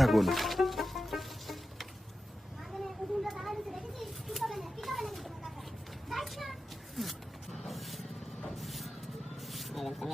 থাকুন।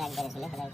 আমি সঙ্গে ছেলে ফেলাই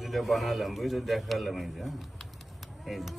যেটা বানালাম বুঝছ দেখালাম এই যে হ্যাঁ? এই যে।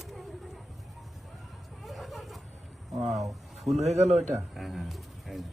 ওয়াও ফুল হয়ে গেল ওইটা? হ্যাঁ হ্যাঁ এই যে।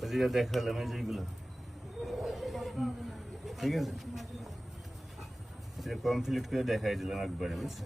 ওই যেটা দেখালাম এই যেগুলো ঠিক আছে। এটা কমপ্লিট করে দেখাই দিলাম একবারে বুঝছ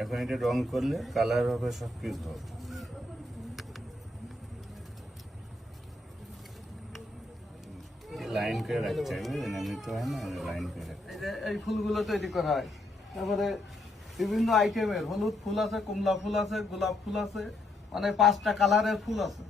এখন এটা রং করলে কালার হবে সব কিছু হবে। লাইন করে রাখতে হবে তো হয় না লাইন করে রাখতে এই ফুলগুলো তৈরি করা হয়, তারপরে বিভিন্ন আইটেমের, হলুদ ফুল আছে, কমলা ফুল আছে, গোলাপ ফুল আছে মানে পাঁচটা কালারের ফুল আছে।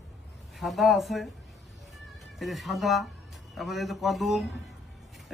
সাদা আছে, এই যে সাদা, তারপরে এই যে কদম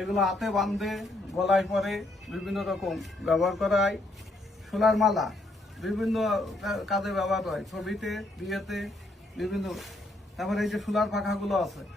এগুলো হাতে বাঁধে, গলায় পরে বিভিন্ন রকম ব্যবহার করা হয়। সোনার মালা, বিভিন্ন কাজে ব্যবহার হয়। ছবিতে, বিয়েতে বিভিন্ন, তারপরে এই যে সোলার পাখাগুলো আছে।